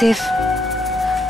سيف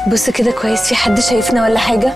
بص كده كويس في حد شايفنا ولا حاجة؟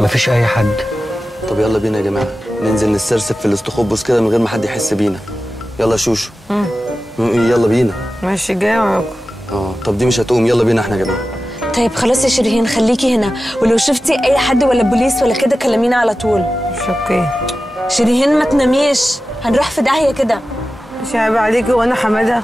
مفيش أي حد. طب يلا بينا يا جماعة ننزل نتسرسب في الأستخبص كده من غير ما حد يحس بينا. يلا يا شوشو. م- يلا بينا. ماشي جاي معاكم. آه طب دي مش هتقوم. يلا بينا إحنا يا جماعة. طيب خلاص يا شيرين خليكي هنا. ولو شفتي أي حد ولا بوليس ولا كده كلمينا على طول. مش okay. شيرين ما تناميش. هنروح في داهية كده. مش عيب عليكي وأنا حمادة.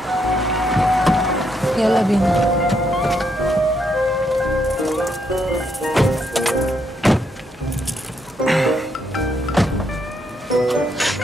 يلا بينا.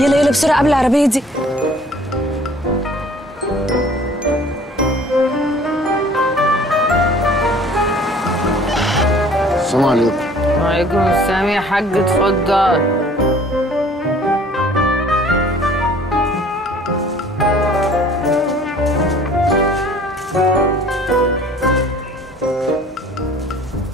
يلا يلا بسرعة قبل العربية دي. السلام عليكم. وعليكم السلام يا حاج اتفضل.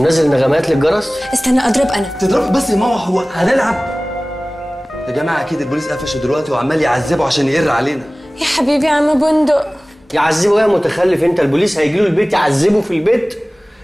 هو منزل نغمات للجرس؟ استنى أضرب أنا. تضرب بس يا ماما هو هنلعب. يا جماعة أكيد البوليس قفشه دلوقتي وعمال يعذبه عشان يقر علينا. يا حبيبي يا عم بندق. يعذبه يا متخلف أنت. البوليس هيجي له البيت يعذبه في البيت؟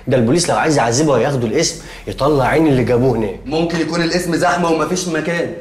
ده البوليس لو عايز يعذبه هياخدوا الاسم يطلع عين اللي جابوه هناك. ممكن يكون الاسم زحمة ومفيش مكان.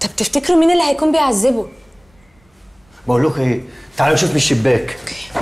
طب تفتكروا مين اللي هيكون بيعذبه؟ بقول لكم إيه؟ تعالوا نشوف من الشباك. أنا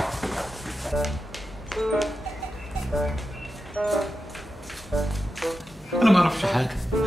أعرفش حاجة.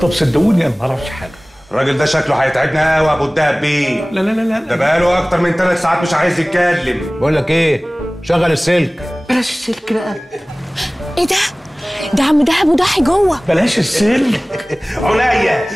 طب صدقوني أنا ما أعرفش حاجة. الراجل ده شكله هيتعبنا قوي أبو الدهب بيه. لا لا لا لا ده بقاله أكتر من ثلاث ساعات مش عايز يتكلم. بقول لك إيه؟ شغل السلك. بلاش السلك بقى. إيه ده؟ ده عم دهب وضحي جوه. بلاش السلك. عليا.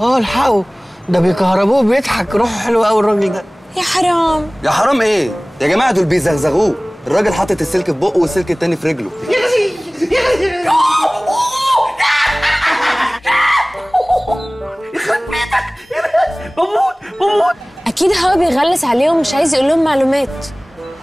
آه الحقوا. ده بيكهربوه بيضحك. روحه حلوة قوي الراجل ده. يا حرام. يا حرام إيه؟ يا جماعة دول بيزغزغوه. الراجل حاطط السلك في بقه والسلك التاني في رجله. أكيد هو بيغلس عليهم مش عايز يقول لهم معلومات.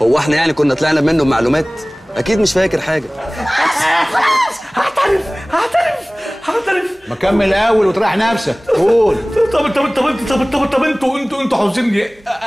هو إحنا يعني كنا طلعنا منه بمعلومات أكيد مش فاكر حاجة. هعترف هعترف ما كمل أول وتريح نفسك. قول. طب طب طب انت طب طب طب أنتوا أنتوا أنتوا عاوزيني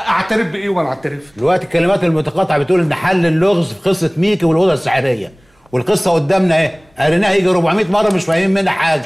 اعترف بإيه وأنا أعترف؟ دلوقتي الكلمات المتقاطعة بتقول إن حل اللغز في قصة ميكي والأوضة السحرية. والقصة قدامنا اهي قريناها يجي 400 مرة مش فاهمين منها حاجة.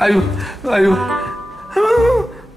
أيوه أيوه.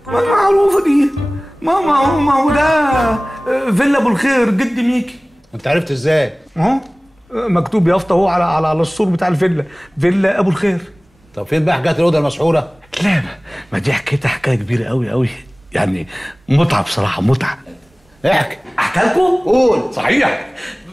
ما معروفة دي. ما ما ما هو ده فيلا أبو الخير جد ميكي. أنت عرفت إزاي؟ أهو مكتوب يافطة أهو على على على السور بتاع الفيلا. فيلا أبو الخير. طب فين بقى حكايه الأوضة المسحورة؟ لا ما دي حكايتها حكاية كبيرة قوي قوي يعني متعة بصراحة متعة. احكي احكي لكم قول. صحيح.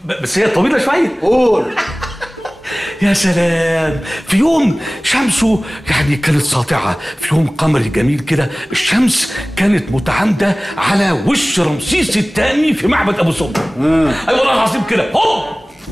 بس هي طويلة شوية. قول. يا سلام. في يوم شمسه يعني كانت ساطعة. في يوم قمري جميل كده الشمس كانت متعامدة على وش رمسيس الثاني في معبد أبو سمبل. أيوة والله العظيم كده. هوب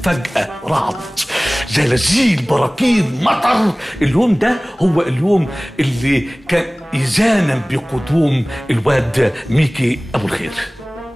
فجأة رعد. زلازل براكين مطر. اليوم ده هو اليوم اللي كان إذانا بقدوم الواد ميكي أبو الخير.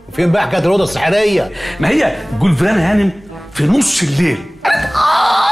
وفين بقى حكاية الأوضة السحرية؟ ما هي جولفران هانم في نص الليل. قالت آه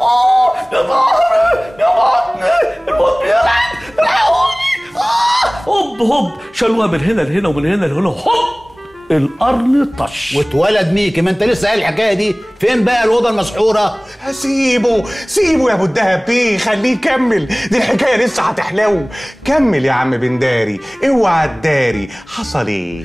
آه يا ظهري يا بطني الواد بيلعب الحقوني آه هوب هوب. شالوها من هنا لهنا ومن هنا لهنا هوب. القرن طش واتولد ميكي ما انت لسه قايل الحكاية دي. فين بقى الأوضة المسحورة؟ سيبه سيبه يا أبو الدهب بيه خليه يكمل. دي الحكاية لسه هتحلو. كمل يا عم بنداري اوعى تداري. حصل إيه؟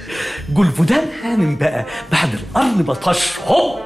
جولفودان هانم بقى بعد القرن ما طش. هوب!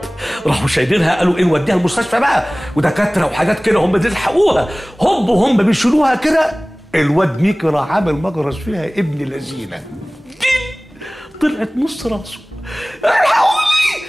راحوا شايلينها قالوا إيه نوديها المستشفى بقى. ودكاترة وحاجات كده هم بيلحقوها هوب! وهم بيشيلوها كده. الواد ميكي راح عامل مجرس فيها ابن لذينة. طلعت نص راسه الحقوني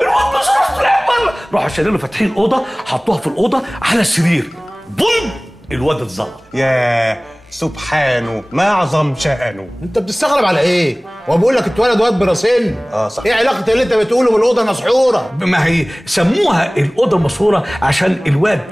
الواد نص راسه طلع بره راحوا شايلينه فاتحين الاوضه حطوها في الأوضة على السرير بوم! الواد اتظلم. يا سبحانه ما أعظم شأنه. أنت بتستغرب على إيه؟ هو بيقول لك اتولد واد براسين آه صح. إيه علاقة اللي أنت بتقوله بالأوضة المسحوره ما هي سموها الأوضة المشهورة عشان الواد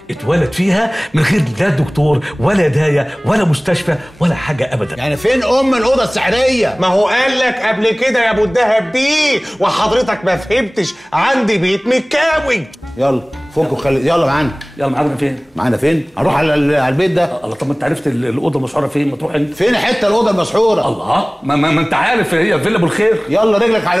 اتولد فيها من غير لا دكتور ولا داية ولا مستشفى ولا حاجة أبدا. يعني فين أم الأوضة السحرية؟ ما هو قال لك قبل كده يا أبو الدهب دي وحضرتك ما فهمتش. عندي بيت متكاوي يلا فك وخلي يلا معانا. يلا معانا فين؟ معانا فين؟ هنروح على ال- على البيت ده. الله طب ما أنت عرفت ال- الأوضة المشهورة فين؟ ما تروح انت فين حتة الأوضة المسحورة؟ الله ما, ما, ما أنت عارف هي فيلا ابو الخير يلا رجلك على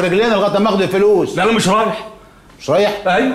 رجلينا لغاية ما أخد الفلوس. لا أنا مش رايح. مش رايح؟ أيوه.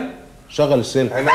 شغل السلك.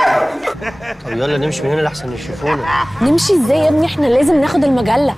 طب يلا نمشي من هنا لحسن يشوفونا نمشي إزاي يا ابني؟ إحنا لازم ناخد المجلة.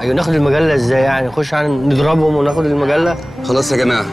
أيوه ناخد المجلة إزاي يعني؟ نخش يعني نضربهم وناخد المجلة. خلاص يا جماعة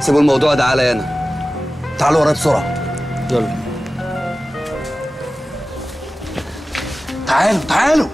سيبوا الموضوع ده عليا أنا. تعالوا ورايا بسرعة. يلا. تعالوا تعالوا.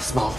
اسمعوا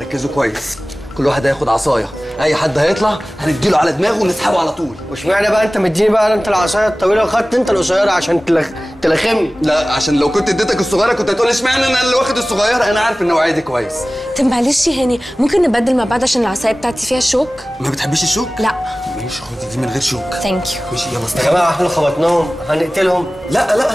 ركزوا كويس. كل واحد هياخد عصاية. أي حد هيطلع هنديله على دماغه ونسحبه على طول. وش معنى بقى أنت مديني بقى أنت العصاية الطويلة وخدت أنت القصيرة عشان تلخ... تلخمني. لا عشان لو كنت اديتك الصغيرة كنت هتقول اشمعنى أنا اللي واخد الصغيرة؟ أنا عارف النوعيه دي كويس. طب معلش يا هاني ممكن نبدل مع بعض عشان العصاية بتاعتي فيها شوك؟ ما بتحبيش الشوك؟ لا. ماشي خدي دي من غير شوك. thank you ماشي يلا يا استنى. جماعة إحنا خبطناهم. هنقتلهم. لا لا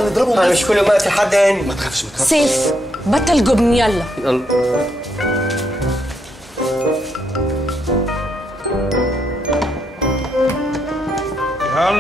هنضربهم. أنا بس. مش كل ما أقتل حد يعني ما تخافش ما تخافش. سيف بطل جبن يلا. يلا.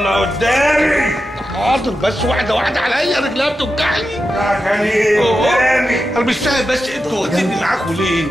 يلا قدامي. حاضر بس واحدة واحدة عليا رجلها بتوجعني. قدامي. أنا مش فاهم بس أنتوا واخديني معاكم ليه؟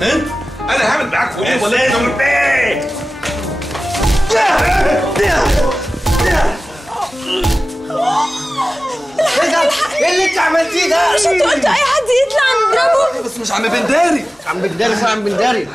ها؟ أنا هعمل معاكم إيه ولا أنتوا إيه؟ إيه اللي أنت عملتيه ده؟ مش انت قلت اي حد يطلع نضربه بس مش عم بنداري. عم بنداري عم بنداري.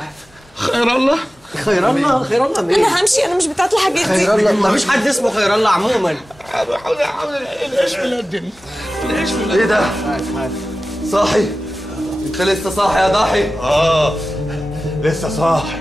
خير الله. خير الله خير الله. مين؟ أنا همشي أنا مش بتاعت الحاجات دي خير الله. ما فيش حد اسمه خير الله عموما. حاول حاول حاول الاسم القدم الاسم إيه ده؟ صاحي. أنت لسه صاحي يا ضاحي؟ آه لسه صاحي.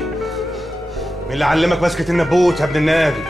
مين اللي علمك مسكة النبوت يا ابن النبي؟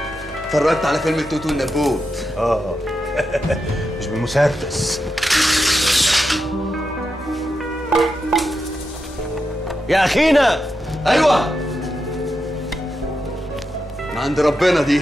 اتفرجت على فيلم التوتو النبوت. آه. مش بالمسدس. يا أخينا. أيوه. من عند ربنا دي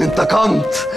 انتقمت.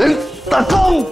انتقمت.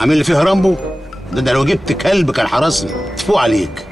عامل لي فيها رامبو؟ ده ده لو جبت كلب كان حرسني تفوق عليك.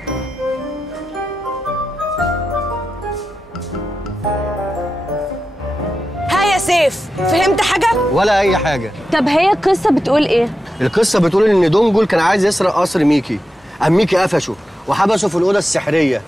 ها يا سيف فهمت حاجة؟ ولا أي حاجة. طب هي القصة بتقول إيه؟ القصة بتقول إن دونجل كان عايز يسرق قصر ميكي. قام ميكي قفشه. وحبسه في الأوضة السحرية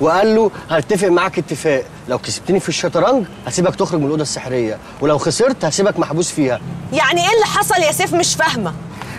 وقال له هتفق معاك اتفاق. لو كسبتني في الشطرنج هسيبك تخرج من الأوضة السحرية ولو خسرت هسيبك محبوس فيها. يعني إيه اللي حصل يا سيف؟ مش فاهمة.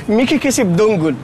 ميكي كسب دونجل.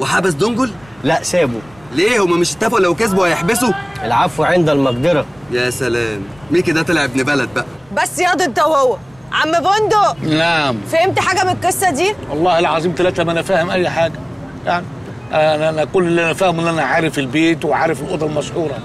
وحبس دونجل؟ لا سابه. ليه؟ هما مش اتفقوا لو كسبوا هيحبسوا؟ العفو عند المقدرة. يا سلام. ميكي ده طلع ابن بلد بقى. بس ياض انت وهو عم بندق. نعم. فهمت حاجة من القصة دي؟ والله العظيم ثلاثة ما أنا فاهم أي حاجة. يعني أنا أنا كل اللي أنا فاهمه إن أنا عارف البيت وعارف الأوضة المشهورة.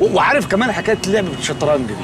و- وعارف كمان حكاية اللعب بالشطرنج دي.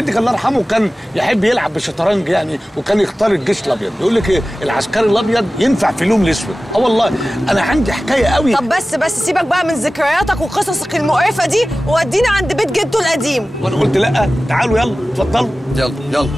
جدك الله يرحمه كان يحب يلعب بالشطرنج يعني وكان يختار الجيش الأبيض. يقول لك إيه؟ العسكري الأبيض ينفع في اللون الأسود. آه والله أنا عندي حكاية قوي. طب بس بس سيبك بقى من ذكرياتك وقصصك المقرفة دي وودينا عند بيت جده القديم. وأنا قلت لأ تعالوا يلا اتفضلوا. يلا يلا.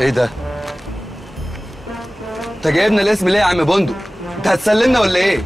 إيه ده؟ انت جايبنا الاسم ليه يا عم بندق؟ انت هتسلمنا ولا إيه؟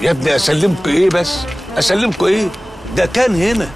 يا ابني اسلمكم إيه بس؟ اسلمكم إيه؟ ده كان هنا.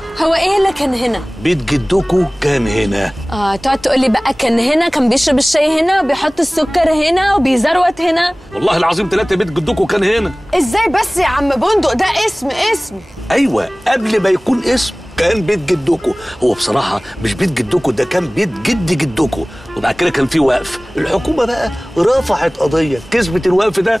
هو إيه اللي كان هنا؟ بيت جدكو كان هنا. آه تقعد تقول لي بقى كان هنا كان بيشرب الشاي هنا وبيحط السكر هنا وبيزروت هنا. والله العظيم ثلاثة بيت جدكو كان هنا. إزاي بس يا عم بندق؟ ده اسم اسم. أيوه قبل ما يكون اسم. كان بيت جدكو. هو بصراحة مش بيت جدكو ده كان بيت جد جدكو. وبعد كده كان في وقف. الحكومة بقى رفعت قضية. كسبت الوقف ده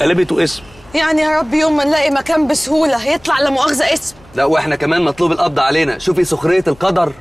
قلبته اسم. يعني يا رب يوم ما نلاقي مكان بسهولة يطلع لا مؤاخذة اسم. لا وإحنا كمان مطلوب القبض علينا. شوفي سخرية القدر.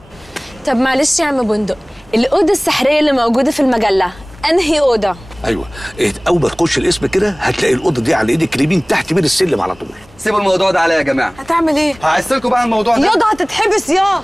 طب معلش يا عم بندق الأوضة السحرية اللي موجودة في المجلة أنهي أوضة؟ أيوه. إيه أول ما تخش الاسم كده هتلاقي الأوضة دي على إيدك اليمين تحت بير السلم على طول. سيبوا الموضوع ده عليا يا جماعة. هتعمل إيه؟ هعسلكوا بقى الموضوع ده. ياض هتتحبس يا.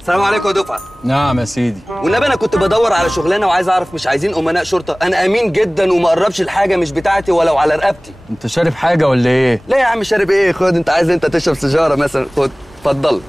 السلام عليكم يا دفعة. نعم يا سيدي. والنبي أنا كنت بدور على شغلانة وعايز أعرف مش عايزين أمناء شرطة. أنا أمين جدا وما قربش الحاجة مش بتاعتي ولو على رقبتي. أنت شارب حاجة ولا إيه؟ لا يا عم شارب إيه؟ خد أنت عايز أنت تشرب سيجارة مثلا. خد اتفضل.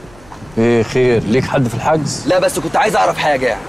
إيه خير. ليك حد في الحجز؟ لا بس كنت عايز أعرف حاجة. يعني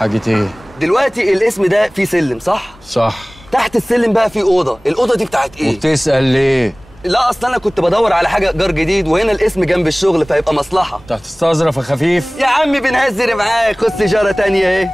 حاجة إيه؟ دلوقتي الاسم ده فيه سلم صح؟ صح. تحت السلم بقى فيه أوضة. الأوضة دي بتاعت إيه؟ وبتسأل ليه؟ لا أصل أنا كنت بدور على حاجة إيجار جديد وهنا الاسم جنب الشغل فيبقى مصلحة. انت هتستظرف يا خفيف. يا عم بنهزر معاك خد سيجاره تانية اهي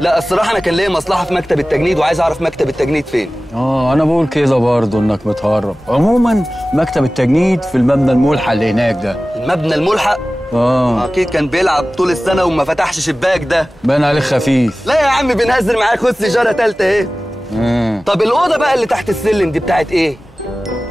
لا الصراحة أنا كان ليا مصلحة في مكتب التجنيد وعايز أعرف مكتب التجنيد فين. آه أنا بقول كده برضه إنك متهرب. عموما مكتب التجنيد في المبنى الملحق اللي هناك ده. المبنى الملحق. آه. أكيد كان بيلعب طول السنة وما فتحش شباك ده. باين عليك خفيف. لا يا عم بنهزر معاك. خد سيجاره تالتة اهي. امم طب الأوضة بقى اللي تحت السلم دي بتاعت إيه؟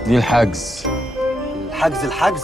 دي الحجز. حجز الحجز.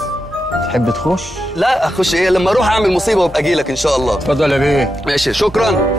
تحب تخش؟ لا أخش إيه؟ لما أروح أعمل مصيبة وأبقى أجي لك إن شاء الله. اتفضل يا بيه. ماشي شكرا.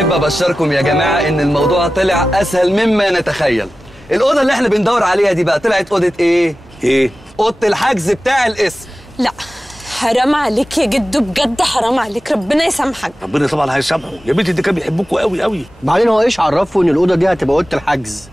أحب أبشركم يا جماعة إن الموضوع طلع أسهل مما نتخيل. الأوضة اللي إحنا بندور عليها دي بقى طلعت أوضة إيه؟ إيه؟ أوضة الحجز بتاع الاسم. لا حرام عليك يا جدو بجد حرام عليك. ربنا يسامحك. ربنا طبعا هيسامحه يا بنتي دي كان بيحبوكوا قوي قوي. بعدين هو إيش عرفه إن الأوضة دي هتبقى أوضة الحجز؟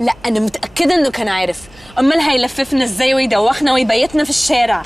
لا أنا متأكدة إنه كان عارف. أمال هيلففنا إزاي ويدوخنا ويبيتنا في الشارع؟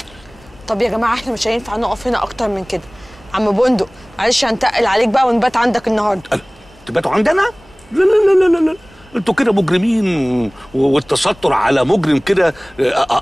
طب يا جماعة إحنا مش هينفع نقف هنا أكتر من كده. عم بندق معلش هنتقل عليك بقى ونبات عندك النهارده. تباتوا عندنا؟ لا لا لا لا لا لا. أنتوا كده مجرمين و- والتستر على مجرم كده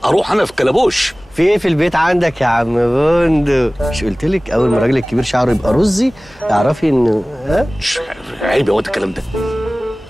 أروح أنا في كلبوش في إيه في البيت عندك يا عم بندق؟ مش قلت لك أول ما الراجل الكبير شعره يبقى رزي اعرفي انه ها؟ مش عيب يا واد الكلام ده.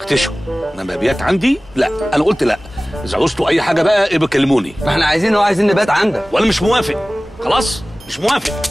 اكتشفوا انما بيات عندي؟ لا. أنا قلت لا. إذا عوزتوا أي حاجة بقى ابقى كلموني. ما إحنا عايزين هو عايزين نبات عندك. وأنا مش موافق. خلاص؟ مش موافق.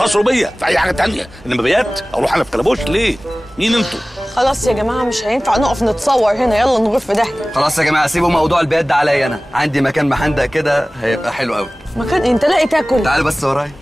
اتصلوا بيا في أي حاجة تانية. إنما بيات أروح أنا في كلبوش ليه؟ مين أنتوا؟ خلاص يا جماعة مش هينفع نقف نتصور هنا. يلا نروح في داهية. خلاص يا جماعة سيبوا موضوع البيات ده عليا أنا. عندي مكان محندق كده هيبقى حلو قوي مكان إيه؟ أنت لاقي تاكل. تعالوا بس ورايا.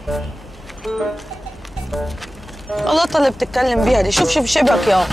اللقطه اللي بتتكلم بيها دي. شوف شوف شبك يا.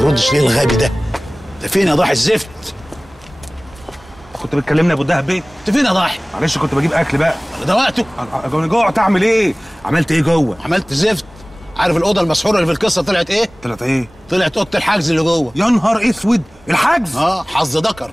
بردش ليه الغبي ده؟ ده فين يا ضاحي؟ الزفت. كنت بتكلمني يا أبو الدهب بيه؟ انت فين يا ضاحي؟ معلش كنت بجيب أكل بقى. ده وقته أنا جوعت اعمل إيه؟ عملت إيه جوه؟ عملت زفت. عارف الأوضة المسحورة اللي في القصة طلعت إيه؟ طلعت إيه؟ طلعت أوضة الحجز اللي جوه. يا نهار أسود! الحجز! آه حظ ذكر.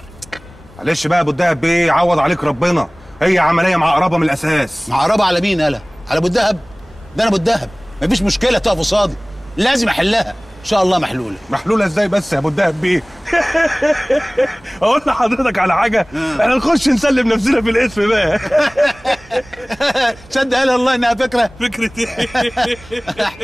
معلش بقى أبو الدهب بيه عوض عليك ربنا. هي عملية معقربه من الأساس. معربه على مين؟ يالا على أبو الدهب. ده أنا أبو الدهب. مفيش مشكلة تقف قصادي. لازم أحلها. إن شاء الله محلولة. محلولة إزاي بس يا أبو الدهب؟ بيه أقول لحضرتك على حاجة. إحنا نخش نسلم نفسنا في الاسم بقى. تصدق قال الله إنها فكرة. فكرة إيه؟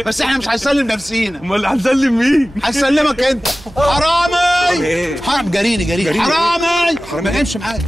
بس إحنا مش هنسلم نفسينا. أمال هنسلم مين؟ هسلمك أنت. حرامي إيه؟ حرام جريني جريني جريني. حرامي ما امشي معايا.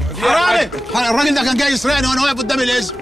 حرامي الراجل ده كان جاي يسرقني وأنا واقف قدام الاسم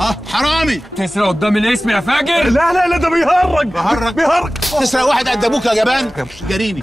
آه حرامي. تسرق قدام الاسم يا فاجر؟ لا لا لا ده بيهرج. بيهرج؟ بيهرج. تسرق واحد قد أبوك يا جبان؟ جريني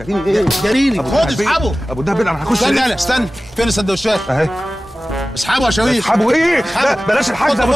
جريني خد اسحبه. أبو الدهب أنا هخش استنى استنى. فين السندوتشات؟ أهي. اسحبه يا شويش اسحبوا إيه؟ لا بلاش الحجز يا ابو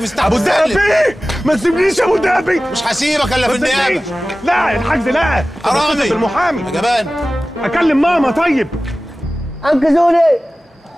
مستحمل أبو. بيه ما تسيبنيش يا أبو الدهب مش هسيبك إلا في النيابة. لا الحجز لا. حرامي. اتصل بالمحامي يا جبان. أكلم ماما طيب. أنقذوني.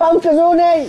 أنقذوني.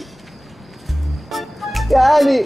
يا هاني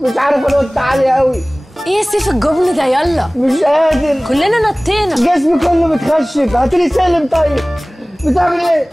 مش عارف أنط عالي قوي إيه يا سيف الجبن ده؟ يلا. مش قادر. كلنا نطينا. جسمي كله متخشب. هاتلي سلم طيب. بتعمل إيه؟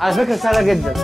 على فكرة سهلة جدا.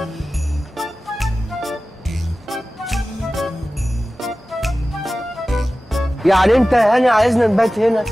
يعني انت يا هاني عايزنا نبات هنا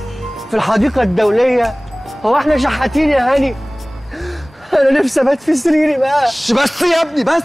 في الحديقة الدولية؟ هو إحنا شحاتين يا هاني؟ أنا نفسي ابات في سريري بقى. بس يا ابني بس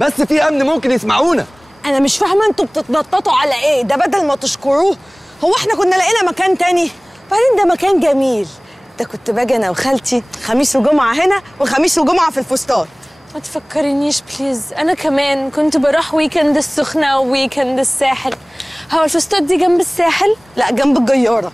بس في امن ممكن يسمعونا. أنا مش فاهمة أنتوا بتتنططوا على إيه؟ ده بدل ما تشكروه. هو إحنا كنا لقينا مكان تاني. بعدين ده مكان جميل. ده كنت باجي أنا وخالتي خميس وجمعة هنا وخميس وجمعة في الفستان. ما تفكرنيش please أنا كمان كنت بروح weekend السخنة و weekend الساحل. هو الفستات دي جنب الساحل؟ لا جنب الجيارة.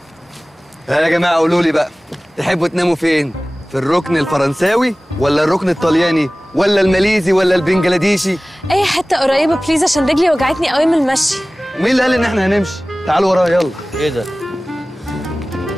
يا جماعة قولوا لي بقى تحبوا تناموا فين؟ في الركن الفرنساوي ولا الركن الطلياني ولا الماليزي ولا البنجلاديشي؟ اي حتة قريبة بليز عشان رجلي وجعتني قوي من المشي. مين اللي قال إن إحنا هنمشي؟ تعالوا ورايا يلا. إيه ده؟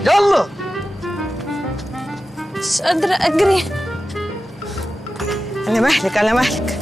يلا! مش قادرة أجري. على مهلك على مهلك.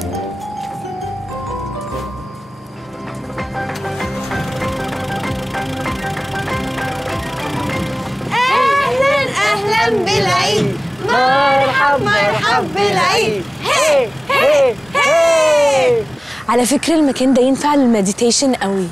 أهلا بالعيد. مرحب مرحب بالعيد. هي هي هي. على فكرة المكان ده ينفع لل meditation قوي.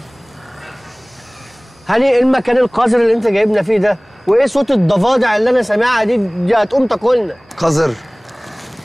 هاني إيه المكان القذر اللي أنت جايبنا فيه ده؟ وإيه صوت الضفادع اللي أنا سامعها دي دي هتقوم تاكلنا؟ قذر.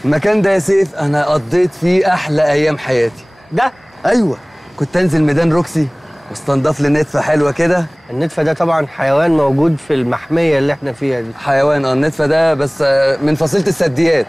المكان ده يا سيف أنا قضيت فيه أحلى أيام حياتي. ده؟ أيوه. كنت أنزل ميدان روكسي واستنضف لي نتفه حلوة كده. النتفه ده طبعا حيوان موجود في المحمية اللي إحنا فيها دي. حيوان آه النتفه ده بس آه، من فصيلة الثدييات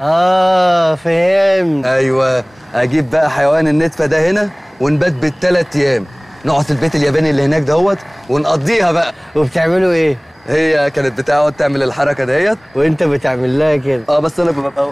آه فهمت. أيوه. أجيب بقى حيوان النتفه ده هنا ونبات بالثلاث أيام. نقعد في البيت الياباني اللي هناك دهوت ونقضيها بقى. وبتعملوا إيه؟ هي كانت بتقعد تعمل الحركة دهيت وأنت بتعمل لها كده. آه بس أنا ببقى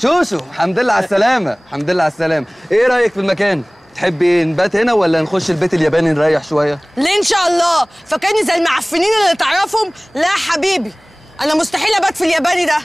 شوشو الحمد لله على السلامة الحمد لله على السلامة. إيه رأيك في المكان؟ تحبي نبات هنا ولا نخش البيت الياباني نريح شوية؟ ليه إن شاء الله. فاكرني زي المعفنين اللي تعرفهم. لا حبيبي أنا مستحيل أبات في الياباني ده.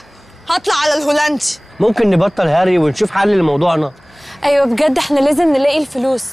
هطلع على الهولندي ممكن نبطل هاري ونشوف حل لموضوعنا. أيوه بجد إحنا لازم نلاقي الفلوس.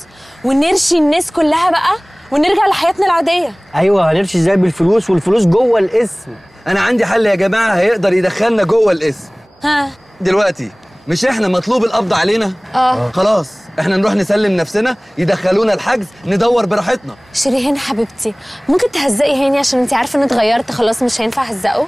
ونرشي الناس كلها بقى ونرجع لحياتنا العادية. أيوه هنمشي إزاي بالفلوس؟ والفلوس جوه الاسم. أنا عندي حل يا جماعة هيقدر يدخلنا جوه الاسم. ها. دلوقتي. مش إحنا مطلوب القبض علينا؟ آه. خلاص إحنا نروح نسلم نفسنا يدخلونا الحجز ندور براحتنا. شيرين حبيبتي ممكن تهزقي هاني عشان انت عارفة اني اتغيرت خلاص مش هينفع اهزقه؟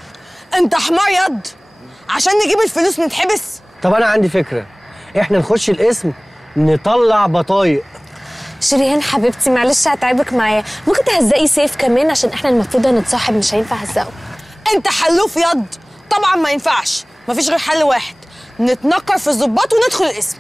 انت حمار يض عشان نجيب الفلوس نتحبس. طب أنا عندي فكرة. إحنا نخش الاسم نطلع بطايق. شيرين حبيبتي معلش هتعبك معايا. ممكن تهزقي سيف كمان عشان إحنا المفروض هنتصاحب مش هينفع اهزقه. انت حلوف يض طبعا ما ينفعش. مفيش غير حل واحد. نتنكر في الظباط وندخل الاسم.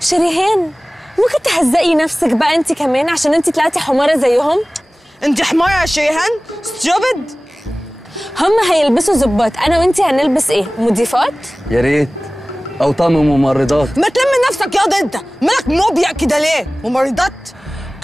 شيرين ممكن تهزقي نفسك بقى انت كمان عشان انت طلعتي حمارة زيهم؟ انت حمار يا شيهان ستوبد هم هيلبسوا ظباط أنا وانت هنلبس إيه؟ مضيفات؟ يا ريت. أو طقم ممرضات ما تلم نفسك ياض انت مالك موبيا كده ليه؟ ممرضات؟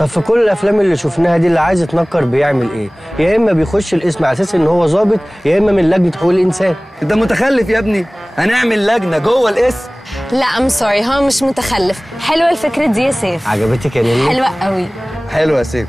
طب في كل الأفلام اللي شفناها دي اللي عايز يتنكر بيعمل إيه؟ يا إما بيخش الاسم على أساس إن هو ظابط يا إما من لجنة حقوق الإنسان. أنت متخلف يا ابني. هنعمل لجنة جوه الاسم. لا I'm sorry هو مش متخلف. حلوة الفكرة دي يا سيف. عجبتك يا نيني حلوة قوي. حلو يا سيف.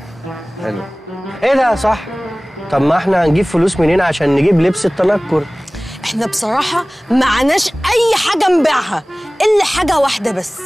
حلو إيه ده؟ صح. طب ما إحنا هنجيب فلوس منين عشان نجيب لبس التنكر؟ إحنا بصراحة معناش أي حاجة نبيعها إلا حاجة واحدة بس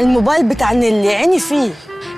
الموبايل بتاع نيلي عيني فيه.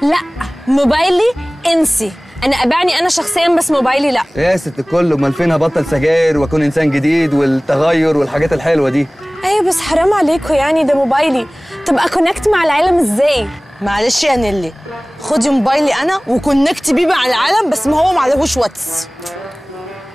لا. موبايلي انسي. أنا ابيعني أنا شخصيا بس موبايلي لا. يا ست الكل امال فين هبطل سجاير واكون انسان جديد والتغير والحاجات الحلوة دي؟ أيوه بس حرام عليكم يعني ده موبايلي. تبقى connect مع العالم إزاي؟ معلش يا نيلي خدي موبايلي أنا و connect ي بيه مع العالم بس ما هو معلهوش واتس.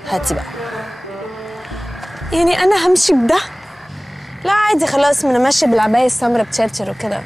هاتي بقى. يعني أنا همشي بده؟ لا عادي خلاص ما أنا ماشية بالعباية السمراء بتشرشر وكده.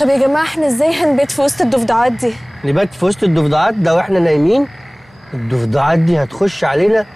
طب يا جماعة إحنا إزاي هنبيت في وسط الضفدعات دي؟ نبات في وسط الضفدعات ده وإحنا نايمين الضفدعات دي هتخش علينا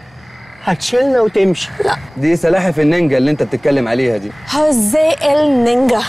هتشيلنا وتمشي. لا. دي سلاحف النينجا اللي انت بتتكلم عليها دي. إزاي النينجا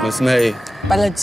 امال اسمها إيه؟ بلدي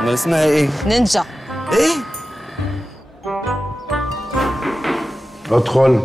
امال اسمها إيه؟ نينجا. إيه؟ ادخل.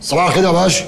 صباح كده يا باشا.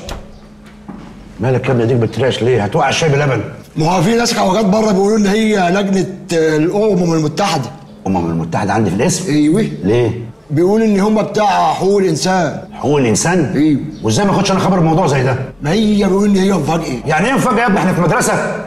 مالك يا ابني؟ ايديك بترعش ليه؟ هتوقع الشاي بلبن. ما هو في ناس خواجات بره بيقولوا إن هي لجنة الأمم المتحدة. الأمم المتحدة عندي في الاسم؟ إيوه. ليه؟ بيقول إن هم بتاع حقوق الإنسان. حقوق الإنسان؟ إيوه. وإزاي ما اخدش أنا خبر الموضوع زي ده؟ ما هي بيقول إن هي مفاجأة. يعني إيه مفاجأة يا ابني؟ إحنا في مدرسة.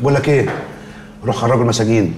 بقول لك إيه؟ روح خرجوا المساجين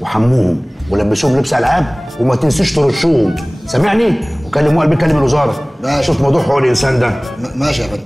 وحموهم ولبسوهم لبس ألعاب وما تنسيش ترشوهم. سامعني وكلموا قلبي كلم الوزارة. ماشي. شوف موضوع حقوق الإنسان ده؟ ماشي يا فندم.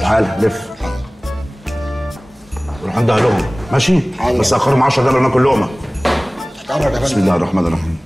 تعال لف. روح عند اهلهم ماشي؟ حاضر. بس أخرهم 10 دقايق ناكل لقمة. بسم الله الرحمن الرحيم.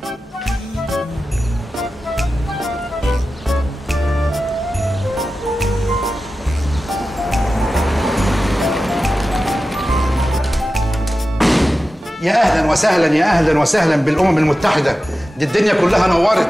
يا أهلا وسهلا يا أهلا وسهلا بالأمم المتحدة. دي الدنيا كلها نورت.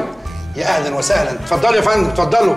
يا أهلا وسهلا. اتفضلوا يا فندم اتفضلوا.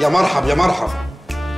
يا مرحب يا مرحب.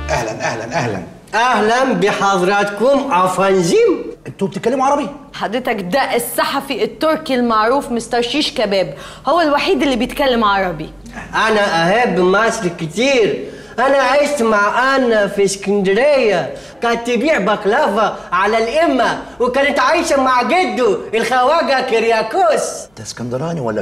أهلا أهلا أهلا. أهلا بحضراتكم افنزيم أنتوا بتتكلموا عربي؟ حضرتك ده الصحفي التركي المعروف مستر شيش كباب. هو الوحيد اللي بيتكلم عربي. أنا احب مصر كتير. أنا عشت مع أنا في اسكندرية كانت تبيع بقلافة على الإمة وكانت عايشة مع جده الخواجة كرياكوس. انت اسكندراني ولا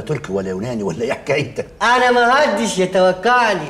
تركي ولا يوناني ولا إيه حكايتك أنا ما حدش يتوقعني.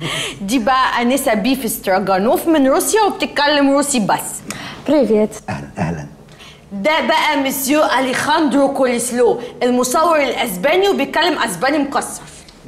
دي بقى أنسة بيف استراجانوف من روسيا وبتتكلم روسي بس. Привет. أهلا أهلا. ده بقى مسيو أليخاندرو كوليسلو المصور الأسباني وبيتكلم أسباني مكسر.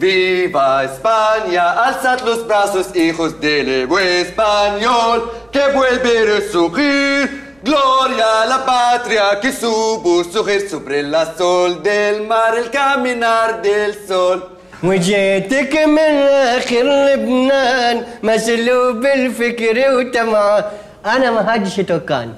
Viva España, alzad los brazos, hijos del pueblo español, que vuelve a resurgir. Gloria a la patria que supo surgir sobre la sol del mar, el caminar del sol. وجيتك من اخر لبنان مسلوب الفكر وتمام أنا ما حدش يتوقعني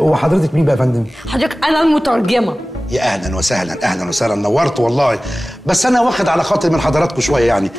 هو حضرتك مين بقى يا فندم حضرتك أنا المترجمه يا أهلا وسهلا أهلا وسهلا. نورت والله. بس أنا واخد على خاطر من حضراتكم شوية يعني.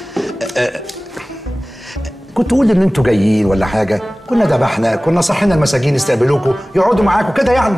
كنت تقول إن أنتوا جايين ولا حاجة؟ كنا ذبحنا كنا صحينا المساجين يستقبلوكوا يقعدوا معاكوا كده يعني.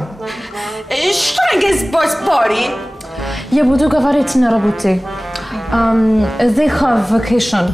اشترجز بوس بوري يا بودو غفرتنا ربوتي أم زي خاف فيكيشن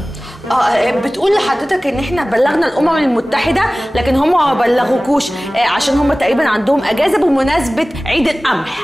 آه بتقول لحضرتك إن إحنا بلغنا الأمم المتحدة لكن هم ما بلغوكوش آه، عشان هم تقريبا عندهم أجازة بمناسبة عيد القمح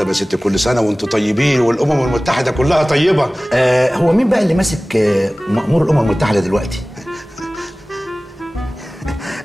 ستة يا ست كل سنة وانتوا طيبين والأمم المتحدة كلها طيبة. آه هو مين بقى اللي ماسك آه مأمور الأمم المتحدة دلوقتي؟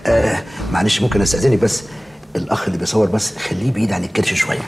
آه معلش ممكن أستأذنك بس الأخ اللي بيصور بس خليه بعيد عن الكرش شوية.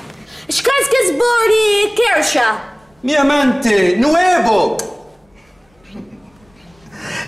شكاسكس بوري كرشة ميا مانتي نويبو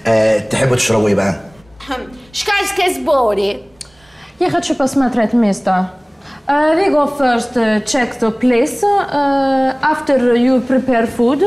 آه تحبوا تشربوا إيه بقى؟ شكاسكس بوري يا خدش بس ما تريت ميستا Uh, we go first uh, check the place. Uh, after you prepare food,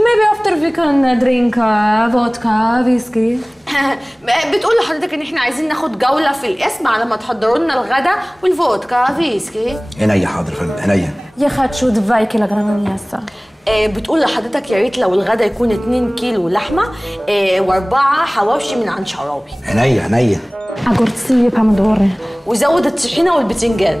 maybe after we can uh, drink uh, vodka, whiskey. بتقول لحضرتك إن إحنا عايزين ناخد جولة في القسم على ما تحضروا لنا الغدا والفودكا فيسكي. عينيا حاضر فندم عينيا. يا خد شو давай килограмм мяса. آه، بتقول لحضرتك يا ريت لو الغدا يكون 2 كيلو لحمة آه، وأربعة حواوشي من عند شعراوي. عينيا عينيا. огурцы помидоры وزود الطحينة والبتنجان.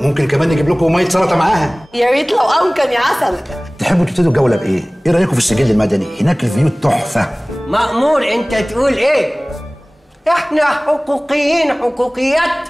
ممكن كمان نجيب لكم مية سلطة معاها. يا ريت لو أمكن يا عسل تحبوا تبتدوا الجوله بإيه؟ إيه رأيكم في السجل المدني؟ هناك ال view تحفة. مأمور أنت تقول إيه؟ إحنا حقوقيين حقوقيات.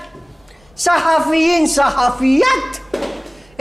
صحفيين صحفيات.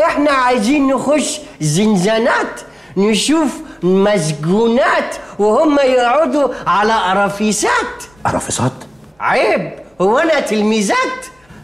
إحنا عايزين نخش زنزانات. نشوف مسجونات وهم يقعدوا على قرافيسات قرافصات عيب هو أنا تلميذات.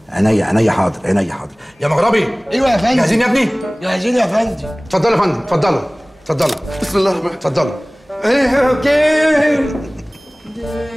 عينيا عينيا حاضر عينيا حاضر. يا مغربي. أيوه يا فندم. جاهزين يا ابني. جاهزين يا فندم. اتفضلوا يا فندم اتفضلوا اتفضلوا بسم الله الرحمن اتفضلوا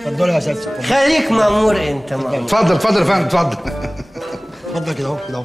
اتفضلوا يا اساتذه خليك مأمور أنت مأمور. اتفضل اتفضل يا فندم اتفضل اتفضل كده اهو كده اهو